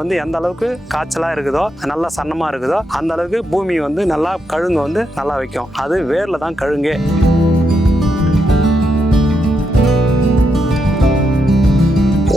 வந்து எந்த அளவுக்கு காய்ச்சலாக இருக்குதோ நல்லா சன்னமாக இருக்குதோ அந்த அளவுக்கு பூமி வந்து நல்லா கழுங்கு வந்து நல்லா வைக்கும். அது வேரில் தான் கழுங்கே.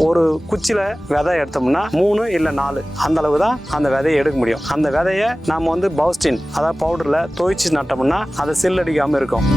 ஒரு குச்சியில் விதை எடுத்தோம்னா மூணு இல்லை நாலு. அந்த அளவு தான் அந்த விதையை எடுக்க முடியும். அந்த விதையை நாம் வந்து பவுஸ்டின் அதாவது பவுடரில் துவைச்சு நட்டோம்னா அது சில்லடிக்காமல் இருக்கும்.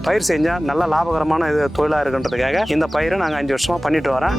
இந்த பயிர் செஞ்சால் நல்ல லாபகரமான இது தொழிலாக இருக்குன்றதுக்காக இந்த பயிரை நாங்கள் அஞ்சு வருஷமாக பண்ணிட்டு வரோம்.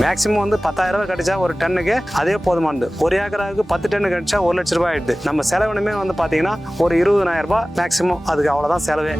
மேக்ஸிமம் வந்து பத்தாயிரம் ரூபாய் கிடைச்சா ஒரு டன்னுக்கு அதே போதுமானது. ஒரு ஏக்கராவுக்கு பத்து டன்னு கிடைச்சா ஒரு லட்ச ரூபாய் ஆயிடுது. நம்ம செலவுனுமே வந்து பார்த்தீங்கன்னா ஒரு இருபதனாயிரம் ரூபாய் மேக்ஸிமம் அதுக்கு அவ்வளோதான் செலவே.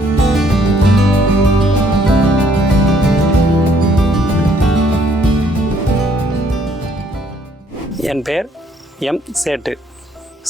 என் பெயர் M Settu.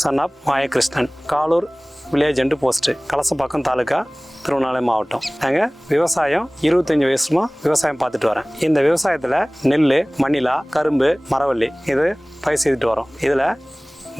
Son of Mayakrishnan Kalur village and post Kalasapakkam taluk Tiruvannamalai மாவட்டம். நாங்கள் விவசாயம் இருபத்தஞ்சி வருஷமாக விவசாயம் பார்த்துட்டு வரேன் இந்த விவசாயத்தில் நெல் மணிலா கரும்பு மரவள்ளி இது பயிர் செய்துட்டு வரோம் இதில்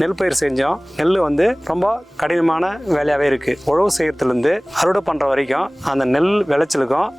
நெல் பயிர் செஞ்சோம். நெல் வந்து ரொம்ப கடினமான வேலையாகவே இருக்குது உழவு செய்யறதுலேருந்து அறுவடை பண்ணுற வரைக்கும் அந்த நெல் விளைச்சலுக்கும்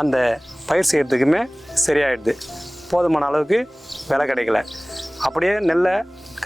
அந்த பயிர் செய்கிறதுக்குமே சரியாயிடுது. போதுமான அளவுக்கு விலை கிடைக்கல. அப்படியே நெல்லை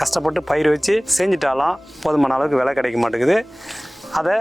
கஷ்டப்பட்டு பயிர் வச்சு செஞ்சிட்டாலும் போதுமான அளவுக்கு விலை கிடைக்க மாட்டேங்குது. அதை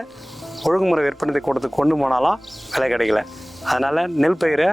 ஒழுங்குமுறை விற்பனை கொடுத்து கொண்டு போனாலும் விலை கிடைக்கல. அதனால் நெல் பயிரை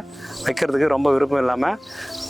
வைக்கிறதுக்கு ரொம்ப விருப்பம் இல்லாமல்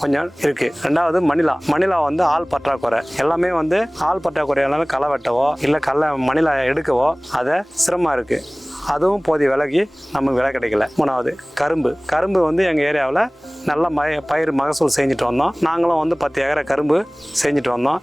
கொஞ்சம் இருக்குது ரெண்டாவது மணிலா. மணிலா வந்து ஆள் பற்றாக்குறை. எல்லாமே வந்து ஆள் பற்றாக்குறையால களை வெட்டவோ இல்லை கல்லை மணிலா எடுக்கவோ அதை சிரமமாக இருக்குது அதுவும் போதிய விலைக்கு நமக்கு விலை கிடைக்கல. மூணாவது கரும்பு. கரும்பு வந்து எங்கள் ஏரியாவில் நல்ல மய பயிர் மகசூல் செஞ்சுட்டு வந்தோம். நாங்களும் வந்து பத்து ஏக்கரை கரும்பு செஞ்சுட்டு வந்தோம்.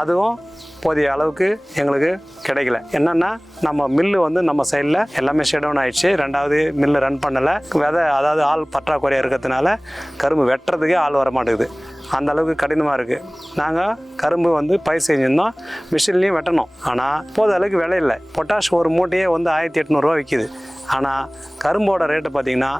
அதுவும் போதிய அளவுக்கு எங்களுக்கு கிடைக்கல. என்னென்னா நம்ம மில்லு வந்து நம்ம சைடில் எல்லாமே ஷட் டவுன் ஆயிடுச்சு. ரெண்டாவது மில்லு ரன் பண்ணலை. விதை அதாவது ஆள் பற்றாக்குறையாக இருக்கிறதுனால கரும்பு வெட்டுறதுக்கே ஆள் வர மாட்டேங்குது அந்த அளவுக்கு கடினமாக இருக்குது நாங்கள் கரும்பு வந்து பயிர் செஞ்சுருந்தோம். மிஷின்லேயும் வெட்டணும். ஆனால் போத அளவுக்கு விலையில்லை பொட்டாஷ் ஒரு மூட்டையே வந்து ஆயிரத்தி எட்நூறுரூவா விற்கிது ஆனால் கரும்போட ரேட்டு பார்த்திங்கன்னா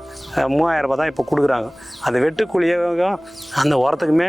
மூவாயிரரூபா தான் இப்போ கொடுக்குறாங்க. அது வெட்டுக்குழியாக அந்த உரத்துக்குமே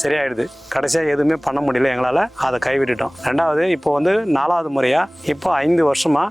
சரியாயிடுது. கடைசியாக எதுவுமே பண்ண முடியல எங்களால். அதை கைவிட்டுட்டோம். ரெண்டாவது இப்போ வந்து நாலாவது முறையாக இப்போ ஐந்து வருஷமாக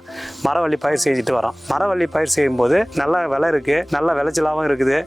மரவள்ளி பயிர் செஞ்சுட்டு வரோம். மரவள்ளி பயிர் செய்யும்போது நல்ல விலை இருக்குது நல்ல விளைச்சலாகவும் இருக்குது.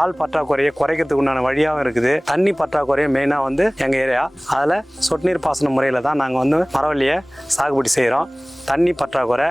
ஆள் பற்றாக்குறையை குறைக்கிறதுக்கு உண்டான வழியாகவும் இருக்குது. தண்ணி பற்றாக்குறையும் மெயினாக வந்து எங்கள் ஏரியா அதில் சொட்டு நீர் பாசன முறையில் தான் நாங்கள் வந்து மரவள்ளியை சாகுபடி செய்கிறோம் தண்ணி பற்றாக்குறை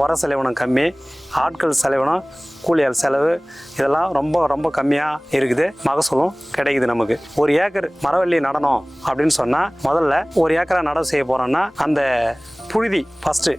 உர செலவினம் கம்மி ஆட்கள் செலவினம் கூலியால் செலவு இதெல்லாம் ரொம்ப ரொம்ப கம்மியாக இருக்குது. மகசூலும் கிடைக்குது நமக்கு. ஒரு ஏக்கர் மரவள்ளி நடணும் அப்படின்னு சொன்னால் முதல்ல ஒரு ஏக்கரை நடவு செய்ய போகிறோன்னா அந்த புழுதி ஃபஸ்ட்டு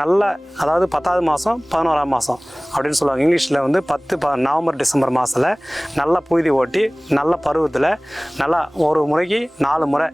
நல்ல அதாவது பத்தாவது மாதம் பதினோராம் மாதம் அப்படின்னு சொல்லுவாங்க. இங்கிலீஷில் வந்து பத்து ப நவம்பர் டிசம்பர் மாதத்தில் நல்லா புழுதி ஓட்டி நல்ல பருவத்தில் நல்லா ஒரு முறைக்கு நாலு முறை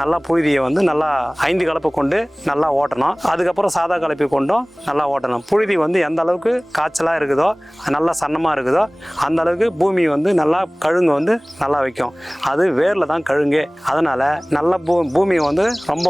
நல்லா புழுதியை வந்து நல்லா ஐந்து கலப்பு கொண்டு நல்லா ஓட்டணும். அதுக்கப்புறம் சாதா கலப்பை கொண்டும் நல்லா ஓட்டணும். புழுதி வந்து எந்த அளவுக்கு காய்ச்சலாக இருக்குதோ நல்லா சன்னமாக இருக்குதோ அந்த அளவுக்கு பூமி வந்து நல்லா கழுங்கு வந்து நல்லா வைக்கும். அது வேரில் தான் கழுங்கே. அதனால் நல்ல பூ பூமி வந்து ரொம்ப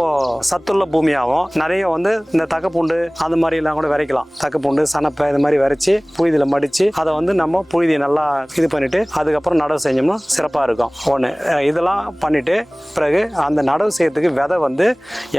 சத்துள்ள பூமியாகவும் நிறைய வந்து இந்த தக்கப்பூண்டு அது மாதிரிலாம் கூட விதைக்கலாம். தக்கப்பூண்டு சனப்பை இது மாதிரி விரைச்சி புழுதியில் மடித்து அதை வந்து நம்ம புழுதியை நல்லா இது பண்ணிவிட்டு அதுக்கப்புறம் நடவு செஞ்சோம்னா சிறப்பாக இருக்கும். ஒன்று இதெல்லாம் பண்ணிவிட்டு பிறகு அந்த நடவு செய்யறதுக்கு விதை வந்து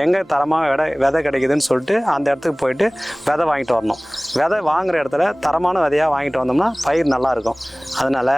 எங்கே தரமாக விதை விதை கிடைக்குதுன்னு சொல்லிட்டு அந்த இடத்துக்கு போயிட்டு விதை வாங்கிட்டு வரணும். விதை வாங்குற இடத்துல தரமான விதையாக வாங்கிட்டு வந்தோம்னா பயிர் நல்லாயிருக்கும் அதனால்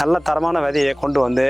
நல்ல தரமான விதையை கொண்டு வந்து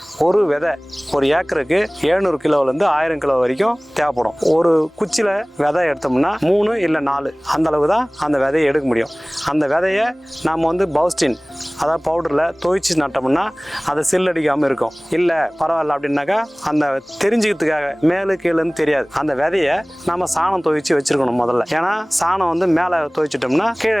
ஒரு விதை ஒரு ஏக்கருக்கு எழுநூறு கிலோலேருந்து ஆயிரம் கிலோ வரைக்கும் தேவைப்படும். ஒரு குச்சியில் விதை எடுத்தோம்னா மூணு இல்லை நாலு அந்த அளவு தான் அந்த விதையை எடுக்க முடியும். அந்த விதையை நாம் வந்து பவுஸ்டின் அதாவது பவுடரில் துவைச்சு நட்டோம்னா அது சில்லடிக்காமல் இருக்கும். இல்லை பரவாயில்ல அப்படின்னாக்கா அந்த தெரிஞ்சுக்கிறதுக்காக மேலு கீழேன்னு தெரியாது. அந்த விதையை நம்ம சாணம் துவைச்சு வச்சுருக்கணும் முதல்ல. ஏன்னா சாணம் வந்து மேலே துவைச்சிட்டோம்னா கீழே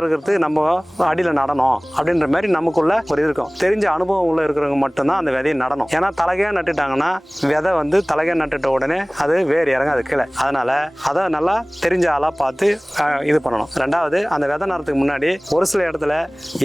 இருக்கிறது நம்ம அடியில் நடணும் அப்படின்ற மாதிரி நமக்குள்ள ஒரு இருக்கும். தெரிஞ்ச அனுபவம் உள்ள இருக்கிறவங்க மட்டும்தான் அந்த விதையை நடணும். ஏன்னா தலைகையாக நட்டுட்டாங்கன்னா விதை வந்து தலைகையாக நட்டுட்ட உடனே அது வேர் இறங்காது கீழே. அதனால் அதை நல்லா தெரிஞ்ச ஆளாக பார்த்து இது பண்ணணும். ரெண்டாவது அந்த விதை நடுறதுக்கு முன்னாடி ஒரு சில இடத்துல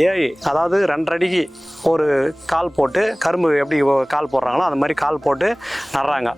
ஏழு அதாவது ரெண்டடிக்கு அடிக்கு ஒரு கால் போட்டு கரும்பு எப்படி கால் போடுறாங்களோ அந்த மாதிரி கால் போட்டு நடுறாங்க.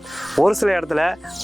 ஒரு சில இடத்துல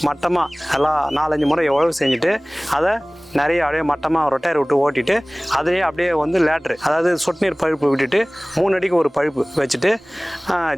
மட்டமாக எல்லாம் நாலஞ்சு முறை உழவு செஞ்சுட்டு அதை நிறைய அப்படியே மட்டமாக ரொட்டையர் விட்டு ஓட்டிட்டு அதிலே அப்படியே வந்து லேட்ரு அதாவது சொட்டு நீர் பழுப்பு விட்டுட்டு மூணு அடிக்கு ஒரு பழுப்பு வச்சுட்டு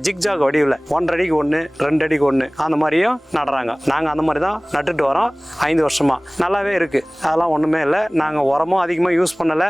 ஜிக்ஜாக் வடிவில் ஒன்றரை அடிக்கு ஒன்று ரெண்டு அடிக்கு ஒன்று அந்த மாதிரியும் நடுறாங்க. நாங்கள் அந்த மாதிரி தான் நட்டுட்டு வரோம் ஐந்து வருஷமாக நல்லாவே இருக்குது அதெல்லாம் ஒன்றுமே இல்லை. நாங்கள் உரமும் அதிகமாக யூஸ் பண்ணலை.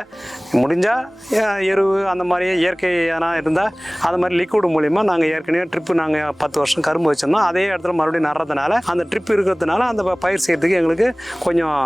முடிஞ்சால் எருவு அந்த மாதிரி இயற்கை எதனா இருந்தால் அந்த மாதிரி லிக்விட் மூலிமா நாங்கள் ஏற்கனவே ட்ரிப்பு நாங்கள் பத்து வருஷம் கரும்பு வச்சிருந்தோம். அதே இடத்துல மறுபடியும் நடுறதுனால அந்த ட்ரிப் இருக்கிறதுனால அந்த பயிர் செய்கிறதுக்கு எங்களுக்கு கொஞ்சம்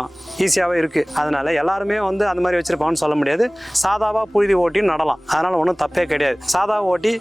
ஈஸியாகவே இருக்குது அதனால் எல்லாருமே வந்து அந்த மாதிரி வச்சுருப்பாங்கன்னு சொல்ல முடியாது. சாதாவாக புழுதி ஓட்டி நடலாம். அதனால் ஒன்றும் தப்பே கிடையாது. சாதா ஓட்டி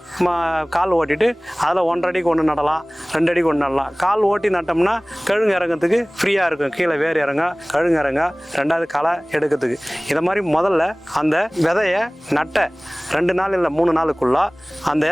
கால் ஓட்டிட்டு அதில் ஒன்றரை அடிக்கு ஒன்று நடலாம் ரெண்டு அடிக்கு ஒன்று நடலாம். கால் ஓட்டி நட்டோம்னா கழுங்கு இறங்கிறதுக்கு ஃப்ரீயாக இருக்கும். கீழே வேர் இறங்க கழுங்கு இறங்க ரெண்டாவது களை எடுக்கிறதுக்கு. இதை மாதிரி முதல்ல அந்த விதையை நட்ட ரெண்டு நாள் இல்லை மூணு நாளுக்குள்ளே அந்த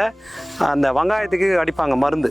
அந்த வெங்காயத்துக்கு அடிப்பாங்க மருந்து.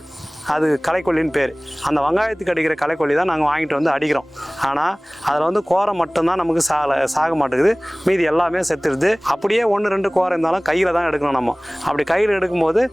அது களைக்கொல்லின்னு பேர். அந்த வெங்காயத்துக்கு அடிக்கிற களைக்கொல்லி தான் நாங்கள் வாங்கிட்டு வந்து அடிக்கிறோம். ஆனால் அதில் வந்து கோரை மட்டும்தான் நமக்கு சாலை சாக மாட்டேங்குது. மீதி எல்லாமே செத்துடுது அப்படியே ஒன்று ரெண்டு கோரை இருந்தாலும் கையில் தான் எடுக்கணும் நம்ம. அப்படி கையில் எடுக்கும்போது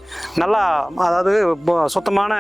நல்லா அதாவது சுத்தமான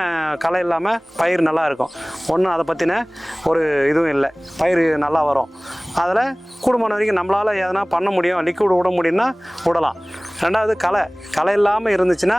களை இல்லாமல் பயிர் நல்லா இருக்கும். ஒன்றும் அதை பற்றின ஒரு இதுவும் இல்லை. பயிர் நல்லா வரும். அதில் கூடுமான வரைக்கும் நம்மளால் எதனா பண்ண முடியும் லிக்விட் விட முடியும்னா விடலாம். ரெண்டாவது களை. களை இல்லாமல் இருந்துச்சுன்னா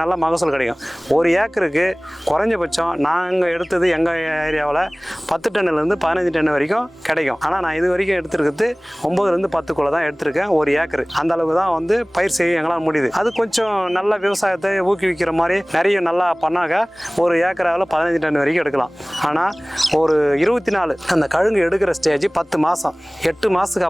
நல்ல மகசூல் கிடைக்கும். ஒரு ஏக்கருக்கு குறைஞ்சபட்சம் நாங்கள் எடுத்தது எங்கள் ஏரியாவில் பத்து டன்னுலேருந்து பதினஞ்சு டன் வரைக்கும் கிடைக்கும். ஆனால் நான் இது வரைக்கும் எடுத்துருக்கிறது ஒம்பதுலேருந்து பத்துக்குள்ளே தான் எடுத்திருக்கேன் ஒரு ஏக்கர். அந்த அளவுக்கு தான் வந்து பயிர் செய்ய எங்களால் முடியுது. அது கொஞ்சம் நல்ல விவசாயத்தை ஊக்குவிக்கிற மாதிரி நிறைய நல்லா பண்ணாக்க ஒரு ஏக்கராவில் பதினஞ்சு டன் வரைக்கும் எடுக்கலாம். ஆனால் ஒரு இருபத்தி நாலு அந்த கழுங்கு எடுக்கிற ஸ்டேஜ் பத்து மாதம் எட்டு மாதத்துக்கு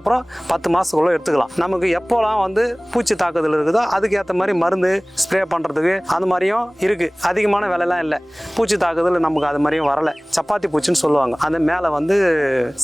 அப்புறம் பத்து மாதத்துக்குள்ளே எடுத்துக்கலாம். நமக்கு எப்போலாம் வந்து பூச்சி தாக்குதல் இருக்குதோ அதுக்கு ஏற்ற மாதிரி மருந்து ஸ்ப்ரே பண்ணுறதுக்கு அந்த மாதிரியும் இருக்குது அதிகமான விலைலாம் இல்லை. பூச்சி தாக்குதல் நமக்கு அது மாதிரியும் வரலை. சப்பாத்தி பூச்சின்னு சொல்லுவாங்க. அந்த மேலே வந்து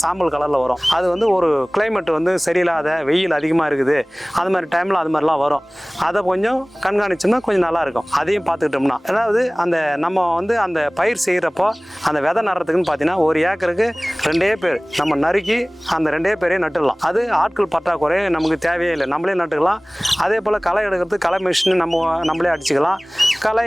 சாம்பல் கலரில் வரும். அது வந்து ஒரு கிளைமேட் வந்து சரியில்லாத வெயில் அதிகமாக இருக்குது. அது மாதிரி டைமில் அது மாதிரிலாம் வரும். அதை கொஞ்சம் கண்காணிச்சோம்னா கொஞ்சம் நல்லா இருக்கும். அதையும் பார்த்துக்கிட்டோம்னா. அதாவது அந்த நம்ம வந்து அந்த பயிர் செய்கிறப்போ அந்த விதை நடுறதுக்குன்னு பார்த்தீங்கன்னா ஒரு ஏக்கருக்கு ரெண்டே பேர். நம்ம நறுக்கி அந்த ரெண்டே பேரையும் நட்டுடலாம். அது ஆட்கள் பற்றாக்குறை நமக்கு தேவையே இல்லை. நம்மளே நட்டுக்கலாம். அதே போல் களை எடுக்கிறது களை மிஷின் நம்ம நம்மளே அடிச்சுக்கலாம். களை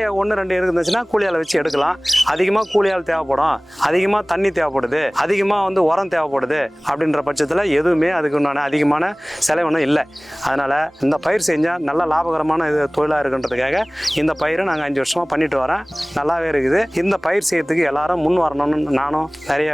ஒன்று ரெண்டு இருந்துச்சுன்னா கூலியால் வச்சு எடுக்கலாம். அதிகமாக கூலியால் தேவைப்படும். அதிகமாக தண்ணி தேவைப்படுது. அதிகமாக வந்து உரம் தேவைப்படுது அப்படின்ற பட்சத்தில் எதுவுமே அதுக்கு உண்டான அதிகமான செலவினம் இல்லை. அதனால் இந்த பயிர் செஞ்சால் நல்ல லாபகரமான இது தொழிலாக இருக்குன்றதுக்காக இந்த பயிரை நாங்கள் அஞ்சு வருஷமாக பண்ணிட்டு வரேன் நல்லாவே இருக்குது. இந்த பயிர் செய்யறதுக்கு எல்லாரும் முன் வரணும்னு நானும் நிறைய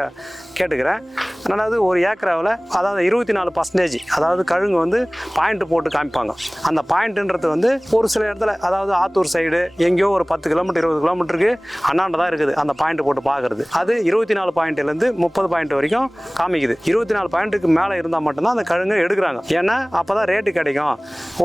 கேட்டுக்கிறேன். ரெண்டாவது ஒரு ஏக்கராவில் அதாவது இருபத்தி நாலு பர்சன்டேஜ் அதாவது கழுங்கு வந்து பாயிண்ட் போட்டு காமிப்பாங்க. அந்த பாயிண்ட்டுன்றது வந்து ஒரு சில இடத்துல அதாவது ஆத்தூர் சைடு எங்கேயோ ஒரு பத்து கிலோமீட்டர் இருபது கிலோமீட்டருக்கு அண்ணாண்ட தான் இருக்குது அந்த பாயிண்ட் போட்டு பார்க்குறது. அது இருபத்தி நாலு பாயிண்ட்லேருந்து முப்பது பாயிண்ட் வரைக்கும் காமிக்குது. இருபத்தி நாலு பாயிண்ட்டுக்கு மேலே இருந்தால் மட்டும்தான் அந்த கழுங்கு எடுக்கிறாங்க. ஏன்னா அப்போ தான் ரேட்டு கிடைக்கும்.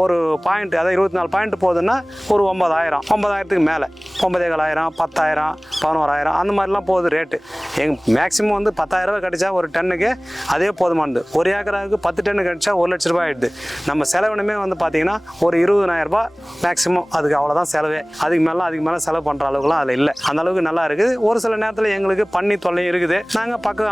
ஒரு பாயிண்ட் அதாவது இருபத்தி நாலு பாயிண்ட் போகுதுன்னா ஒரு ஒன்பதாயிரம். ஒன்பதாயிரத்துக்கு மேலே. ஒன்பதேகாலாயிரம் பத்தாயிரம் பதினோராயிரம் அந்த மாதிரிலாம் போகுது ரேட்டு எங் மேக்ஸிமம் வந்து பத்தாயிரரூபா கிடச்சா ஒரு டன்னுக்கு அதே போதுமானது. ஒரு ஏக்கராவுக்கு பத்து டன்னு கிடைச்சா ஒரு லட்ச ரூபாய் ஆயிடுது. நம்ம செலவினமே வந்து பார்த்தீங்கன்னா ஒரு இருபதனாயிரரூபா மேக்ஸிமம் அதுக்கு அவ்வளோதான் செலவே. அதுக்கு மேலே அதுக்கு மேலே செலவு பண்ணுற அளவுக்குலாம் அதில் இல்லை. அந்த அளவுக்கு நல்லா இருக்குது. ஒரு சில நேரத்தில் எங்களுக்கு பண்ணி தொல்லையும் இருக்குது. நாங்கள் பக்கம்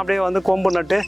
அப்படியே வந்து கொம்பு நட்டு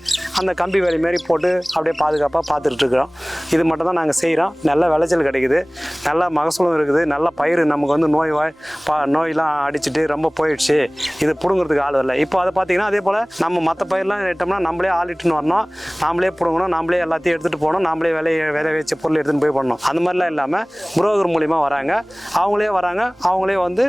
அந்த கம்பி வேலி மாரி போட்டு அப்படியே பாதுகாப்பாக பார்த்துட்டு இருக்கிறோம். இது மட்டும் தான் நாங்கள் செய்கிறோம் நல்ல விளைச்சல் கிடைக்குது. நல்ல மகசூலும் இருக்குது. நல்ல பயிர் நமக்கு வந்து நோய் வாய் பா நோயெலாம் அடிச்சிட்டு ரொம்ப போயிடுச்சு. இது பிடுங்கிறதுக்கு ஆள் வரல. இப்போ அதை பார்த்தீங்கன்னா அதே போல் நம்ம மற்ற பயிரெலாம் இட்டோம்னா நம்மளே ஆள் இட்டுன்னு வரணும். நாமளே பிடுங்கணும் நாமளே எல்லாத்தையும் எடுத்துகிட்டு போகணும் நாமளே விலைய விலை வச்ச பொருள் எடுத்துன்னு போய் பண்ணணும் அந்த மாதிரிலாம் இல்லாமல் புரோகர் மூலிமா வராங்க. அவங்களே வராங்க அவங்களே வந்து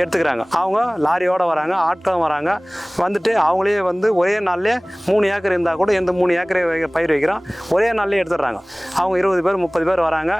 எடுத்துக்கிறாங்க. அவங்க லாரியோட வராங்க ஆட்களும் வராங்க. வந்துட்டு அவங்களே வந்து ஒரே நாள்லேயே மூணு ஏக்கர் இருந்தால் கூட எந்த மூணு ஏக்கரை பயிர் வைக்கிறோம். ஒரே நாள்லேயே எடுத்துடுறாங்க. அவங்க இருபது பேர் முப்பது பேர் வராங்க.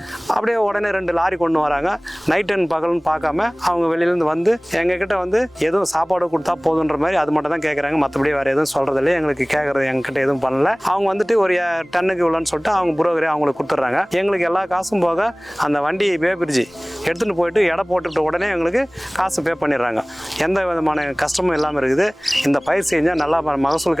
அப்படியே உடனே ரெண்டு லாரி கொண்டு வராங்க. நைட் அண்ட் பகல்னு பார்க்காம அவங்க வெளியிலேருந்து வந்து எங்ககிட்ட வந்து எதுவும் சாப்பாடு கொடுத்தா போதுன்ற மாதிரி அது மட்டும் தான் கேட்குறாங்க மற்றபடி வேறு எதுவும் சொல்கிறது இல்லை எங்களுக்கு கேட்குறது எங்ககிட்ட எதுவும் பண்ணல. அவங்க வந்துட்டு ஒரு டன்னுக்கு இவ்வளோன்னு சொல்லிட்டு அவங்க புரோக்கரே அவங்களுக்கு கொடுத்துட்றாங்க. எங்களுக்கு எல்லா காசும் போக அந்த வண்டி பே பிரிட்ஜி எடுத்துகிட்டு போயிட்டு எடை போட்டுட்டு உடனே எங்களுக்கு காசு பே பண்ணிடுறாங்க. எந்த விதமான கஷ்டமும் இல்லாமல் இருக்குது. இந்த பயிர் செஞ்சால் நல்லா மகசூல்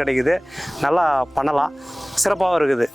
கிடைக்குது. நல்லா பண்ணலாம். சிறப்பாகவும் இருக்குது.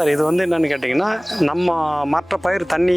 சார் இது வந்து என்னன்னு கேட்டிங்கன்னா நம்ம மற்ற பயிர் தண்ணி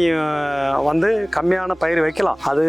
வந்து கம்மியான பயிர் வைக்கலாம். அது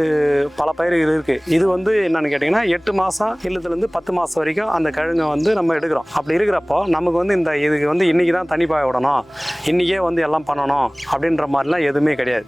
பல பயிர் இது இருக்குது இது வந்து என்னன்னு கேட்டிங்கன்னா எட்டு மாதம் இல்லத்துலேருந்து பத்து மாதம் வரைக்கும் அந்த கிழங்கை வந்து நம்ம எடுக்கிறோம். அப்படி இருக்கிறப்போ நமக்கு வந்து இந்த இதுக்கு வந்து இன்றைக்கி தான் தண்ணி பாய விடணும். இன்றைக்கே வந்து எல்லாம் பண்ணணும். அப்படின்ற மாதிரிலாம் எதுவுமே கிடையாது.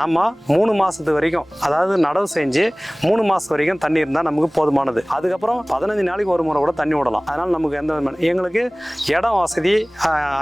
நம்ம மூணு மாதத்து வரைக்கும் அதாவது நடவு செஞ்சு மூணு மாதம் வரைக்கும் தண்ணி இருந்தால் நமக்கு போதுமானது. அதுக்கப்புறம் பதினஞ்சு நாளைக்கு ஒரு முறை கூட தண்ணி விடலாம். அதனால் நமக்கு எந்த விதமான எங்களுக்கு இடம் வசதி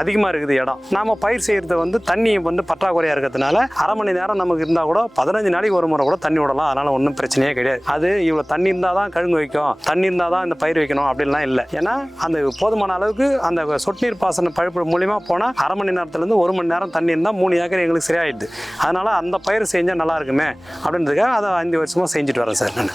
அதிகமாக இருக்குது இடம். நாம் பயிர் செய்கிறது வந்து தண்ணி வந்து பற்றாக்குறையாக இருக்கிறதுனால அரை மணி நேரம் நமக்கு இருந்தால் கூட பதினஞ்சு நாளைக்கு ஒரு முறை கூட தண்ணி விடலாம். அதனால் ஒன்றும் பிரச்சனையே கிடையாது. அது இவ்வளோ தண்ணி இருந்தால் தான் கழுங்கு வைக்கும். தண்ணி இருந்தால் தான் இந்த பயிர் வைக்கணும் அப்படின்லாம் இல்லை. ஏன்னா அந்த போதுமான அளவுக்கு அந்த சொட்டு நீர் பாசன பழுப்பு மூலியமாக போனால் அரை மணி நேரத்துலேருந்து ஒரு மணி நேரம் தண்ணி இருந்தால் மூணு ஏக்கர் எங்களுக்கு சரியாயிடுது. அதனால் அந்த பயிர் செஞ்சால் நல்லா இருக்குமே அப்படின்றதுக்காக அதை அஞ்சு வருஷமாக செஞ்சுட்டு வரேன் சார் நான்.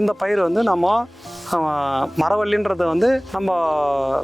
இந்த பயிர் வந்து நம்ம மரவள்ளின்றது வந்து நம்ம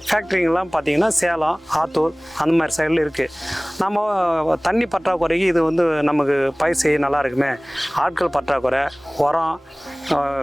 ஃபேக்ட்ரிங்கெலாம் பார்த்தீங்கன்னா சேலம் ஆத்தூர் அந்த மாதிரி சைடில் இருக்குது நம்ம தண்ணி பற்றாக்குறைக்கு இது வந்து நமக்கு பயிர் செய்ய நல்லா இருக்குமே. ஆட்கள் பற்றாக்குறை உரம்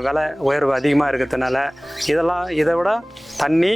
விலை உயர்வு அதிகமாக இருக்கிறதுனால இதெல்லாம் இதை விட தண்ணி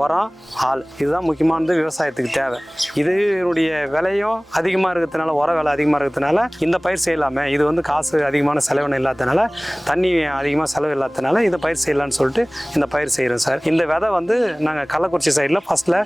உரம் ஆள். இதுதான் முக்கியமானது விவசாயத்துக்கு தேவை. இதனுடைய விலையும் அதிகமாக இருக்கிறதுனால உர விலை அதிகமாக இருக்கிறதுனால இந்த பயிர் செய்யலாமே. இது வந்து காசு அதிகமான செலவினம் இல்லாததுனால தண்ணி அதிகமாக செலவு இல்லாததுனால இந்த பயிர் செய்யலாம்னு சொல்லிட்டு இந்த பயிர் செய்கிறோம் சார். இந்த விதை வந்து நாங்கள் கள்ளக்குறிச்சி சைடில் ஃபஸ்ட்டில்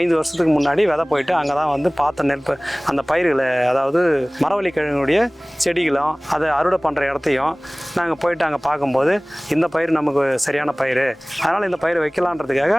ஐந்து வருஷத்துக்கு முன்னாடி விதை போயிட்டு அங்கே தான் வந்து பார்த்த நெற்பு அந்த பயிர்களை அதாவது மரவள்ளி கிழங்குடைய செடிகளும் அதை அறுவடை பண்ணுற இடத்தையும் நாங்கள் போயிட்டு அங்கே பார்க்கும்போது இந்த பயிர் நமக்கு சரியான பயிர். அதனால் இந்த பயிர் பண்ணுறதுக்காக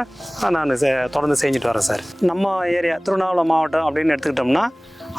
நான் தொடர்ந்து செஞ்சுட்டு வரேன் சார். நம்ம ஏரியா திருவண்ணாமலை மாவட்டம் அப்படின்னு எடுத்துக்கிட்டோம்னா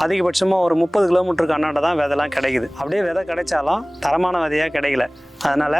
அதிகபட்சமாக ஒரு முப்பது கிலோமீட்டருக்கு அண்ணாண்ட தான் விதைலாம் கிடைக்குது. அப்படியே விதை கிடைச்சாலும் தரமான விதையாக கிடைக்கல. அதனால்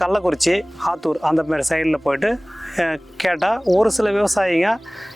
கள்ளக்குறிச்சி ஆத்தூர் அந்த மாதிரி சைடில் போயிட்டு கேட்டால் ஒரு சில விவசாயிங்க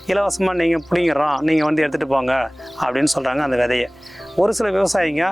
இலவசமாக நீங்கள் பிடிங்கிறோம் நீங்கள் வந்து எடுத்துகிட்டு போங்க அப்படின்னு சொல்கிறாங்க அந்த விதையை. ஒரு சில விவசாயிங்க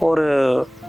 ஒரு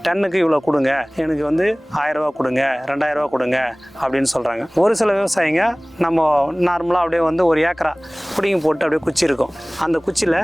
டன்னுக்கு இவ்வளோ கொடுங்க எனக்கு வந்து ஆயிரரூவா கொடுங்க ரெண்டாயிரரூவா கொடுங்க அப்படின்னு சொல்கிறாங்க ஒரு சில விவசாயிங்க நம்ம நார்மலாக அப்படியே வந்து ஒரு ஏக்கரா பிடிங்க போட்டு அப்படியே குச்சி இருக்கும். அந்த குச்சியில்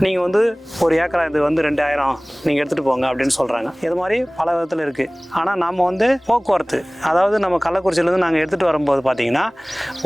நீங்கள் வந்து ஒரு ஏக்கரா இது வந்து ரெண்டாயிரம் நீங்கள் எடுத்துகிட்டு போங்க அப்படின்னு சொல்கிறாங்க இது மாதிரி பல விதத்தில் இருக்குது ஆனால் நம்ம வந்து போக்குவரத்து அதாவது நம்ம கள்ளக்குறிச்சியிலேருந்து நாங்கள் எடுத்துகிட்டு வரும்போது பார்த்திங்கன்னா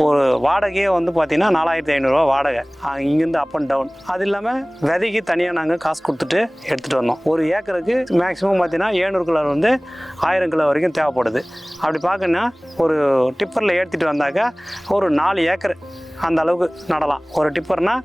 ஒரு வாடகையே வந்து பார்த்தீங்கன்னா நாலாயிரத்தி ஐநூறுரூவா வாடகை. இங்கேருந்து அப் அண்ட் டவுன் அது இல்லாமல் விதைக்கு தனியாக நாங்கள் காசு கொடுத்துட்டு எடுத்துகிட்டு வந்தோம். ஒரு ஏக்கருக்கு மேக்ஸிமம் பார்த்தீங்கன்னா ஏழ்நூறு கிலோ வந்து ஆயிரம் கிலோ வரைக்கும் தேவைப்படுது. அப்படி பார்க்கணுன்னா ஒரு டிப்பரில் ஏற்றிட்டு வந்தாக்கா ஒரு நாலு ஏக்கர் அந்த அளவுக்கு நடலாம். ஒரு டிப்பர்னா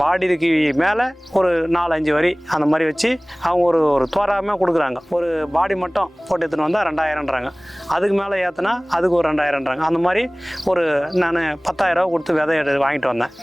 வாடிக்கு மேலே ஒரு நாலஞ்சு வரி அந்த மாதிரி வச்சு அவங்க ஒரு ஒரு தோராயமாக கொடுக்குறாங்க. ஒரு பாடி மட்டும் போட்டு எடுத்துன்னு வந்தால் ரெண்டாயிரம்ன்றாங்க. அதுக்கு மேலே ஏற்றுனா அதுக்கு ஒரு ரெண்டாயிரம்ன்றாங்க. அந்த மாதிரி ஒரு நான் பத்தாயிரரூவா கொடுத்து விதை எடு வாங்கிட்டு வந்தேன்.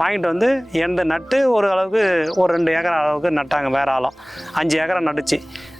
வாங்கிட்டு வந்து எந்த நட்டு ஒரு அளவுக்கு ஒரு ரெண்டு ஏக்கர் அளவுக்கு நட்டாங்க வேற ஆளும். அஞ்சு ஏக்கரை நட்டுச்சு.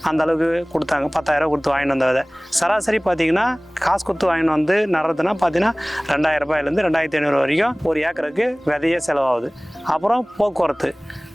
அந்த அளவுக்கு கொடுத்தாங்க. பத்தாயிரம் கொடுத்து வாங்கிட்டு வந்த விதை சராசரி பார்த்தீங்கன்னா காசு கொடுத்து வாங்கிட்டு வந்து நடுறதுனா பார்த்தீங்கன்னா ரெண்டாயிரம் ரூபாயிலேருந்து ரெண்டாயிரத்தி ஐநூறு வரைக்கும் ஒரு ஏக்கருக்கு விதையே செலவாகுது. அப்புறம் போக்குவரத்து.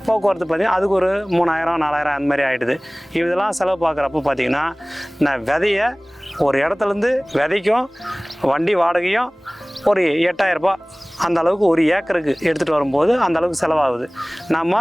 போக்குவரத்து பார்த்தீங்கன்னா அதுக்கு ஒரு மூணாயிரம் நாலாயிரம் அந்த மாதிரி ஆகிடுது இதெல்லாம் செலவு பார்க்குறப்ப பார்த்தீங்கன்னா நான் விதைய ஒரு இடத்துலேருந்து விதைக்கும் வண்டி வாடகையும் ஒரு எட்டாயிரரூபா அந்த அளவுக்கு ஒரு ஏக்கருக்கு எடுத்துகிட்டு வரும்போது அந்த அளவுக்கு செலவாகுது. நம்ம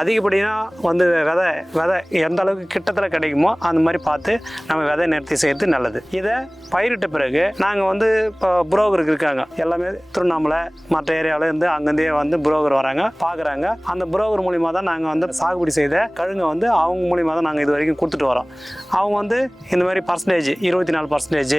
அதிகப்படியாக வந்து விதை விதை எந்த அளவுக்கு கிட்டத்தில் கிடைக்குமோ அந்த மாதிரி பார்த்து நம்ம விதை நிறுத்தி செய்கிறது நல்லது. இதை பயிரிட்ட பிறகு நாங்கள் வந்து இப்போ புரோக்கருக்கு இருக்காங்க. எல்லாமே திருவண்ணாமலை மற்ற ஏரியாவில் இருந்து அங்கேருந்தே வந்து புரோக்கர் வராங்க பார்க்குறாங்க அந்த புரோக்கர் மூலிமா தான் நாங்கள் வந்து சாகுபடி செய்த கழுங்கை வந்து அவங்க மூலிமா தான் நாங்கள் இது வரைக்கும் கொடுத்துட்டு வரோம். அவங்க வந்து இந்த மாதிரி பர்சன்டேஜ் இருபத்தி நாலு பர்சன்டேஜ்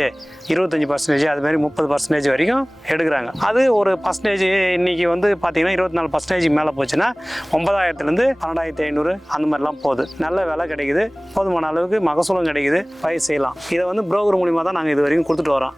இருபத்தஞ்சி பர்சன்டேஜ் அது மாதிரி முப்பது பர்சன்டேஜ் வரைக்கும் எடுக்கிறாங்க. அது ஒரு பர்சன்டேஜ் இன்னைக்கு வந்து பார்த்தீங்கன்னா இருபத்தி நாலு பர்சன்டேஜ் மேலே போச்சுன்னா ஒன்பதாயிரத்துலேருந்து பன்னெண்டாயிரத்தி ஐநூறு அந்த மாதிரிலாம் போகுது. நல்ல விலை கிடைக்குது. போதுமான அளவுக்கு மகசூலும் கிடைக்குது. பயிர் செய்யலாம். இதை வந்து புரோக்கர் மூலிமா தான் நாங்கள் இது வரைக்கும் கொடுத்துட்டு வரோம்.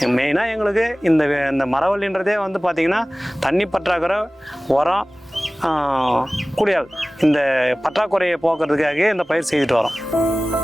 மெயினாக எங்களுக்கு இந்த வே- இந்த மரவள்ளின்றதே வந்து பார்த்திங்கன்னா தண்ணி பற்றாக்குறை உரம் குடியால் இந்த பற்றாக்குறையை போக்குறதுக்காகவே இந்த பயிர் செய்துட்டு வரோம்.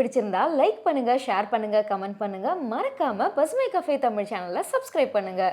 பிடிச்சிருந்தா லைக் பண்ணுங்கள் ஷேர் பண்ணுங்கள் கமெண்ட் பண்ணுங்கள் மறக்காமல் பசுமை கஃபே தமிழ் சேனலை சப்ஸ்கிரைப் பண்ணுங்கள்